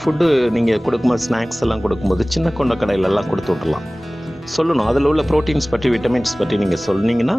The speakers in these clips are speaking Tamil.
ஃபுட்டு நீங்கள் கொடுக்கும்போது ஸ்நாக்ஸ் எல்லாம் கொடுக்கும்போது சின்ன கொண்ட கடையிலெல்லாம் கொடுத்து விடலாம் சொல்லணும். அதில் உள்ள ப்ரோட்டீன்ஸ் பற்றி விட்டமின்ஸ் பற்றி நீங்கள் சொன்னீங்கன்னா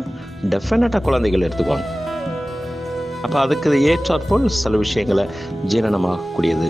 டெஃபினட்டாக குழந்தைகள் எடுத்துக்குவாங்க. அப்போ அதுக்கு ஏற்றாற்போல் சில விஷயங்களை ஜீரணமாகக்கூடியது.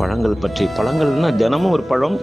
பழங்கள் பற்றி பழங்கள்னால் தினமும் ஒரு பழம்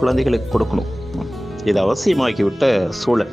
குழந்தைகளுக்கு கொடுக்கணும். இது அவசியமாக்கிவிட்ட சூழல்.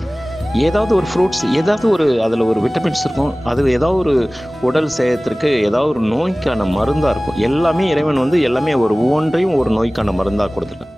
ஏதாவது ஒரு ஃப்ரூட்ஸ் ஏதாவது ஒரு அதில் ஒரு விட்டமின்ஸ் இருக்கும். அது ஏதாவது ஒரு உடல் சேதத்திற்கு ஏதாவது ஒரு நோய்க்கான மருந்தாக இருக்கும். எல்லாமே இறைவன் வந்து எல்லாமே ஒரு ஒவ்வொன்றையும் ஒரு நோய்க்கான மருந்தாக கொடுத்துட்டான்.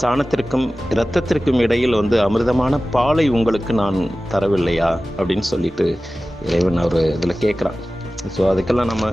சாணத்திற்கும் இரத்தத்திற்கும் இடையில் வந்து அமிர்தமான பாலை உங்களுக்கு நான் தரவில்லையா? அப்படின்னு சொல்லிட்டு இறைவன் அவர் இதில் கேட்குறான் ஸோ அதுக்கெல்லாம் நம்ம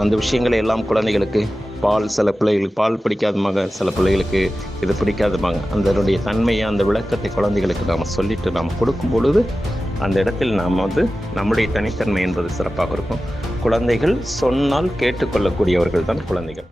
அந்த விஷயங்களை எல்லாம் குழந்தைகளுக்கு பால் சில பிள்ளைகளுக்கு பால் பிடிக்காதமாக சில பிள்ளைகளுக்கு இது பிடிக்காதமாக அதனுடைய தன்மையை அந்த விளக்கத்தை குழந்தைகளுக்கு நாம் சொல்லிட்டு நாம் கொடுக்கும் பொழுது அந்த இடத்தில் நாம் வந்து நம்முடைய தனித்தன்மை என்பது சிறப்பாக இருக்கும். குழந்தைகள் சொன்னால் கேட்டுக்கொள்ளக்கூடியவர்கள் தான் குழந்தைகள்.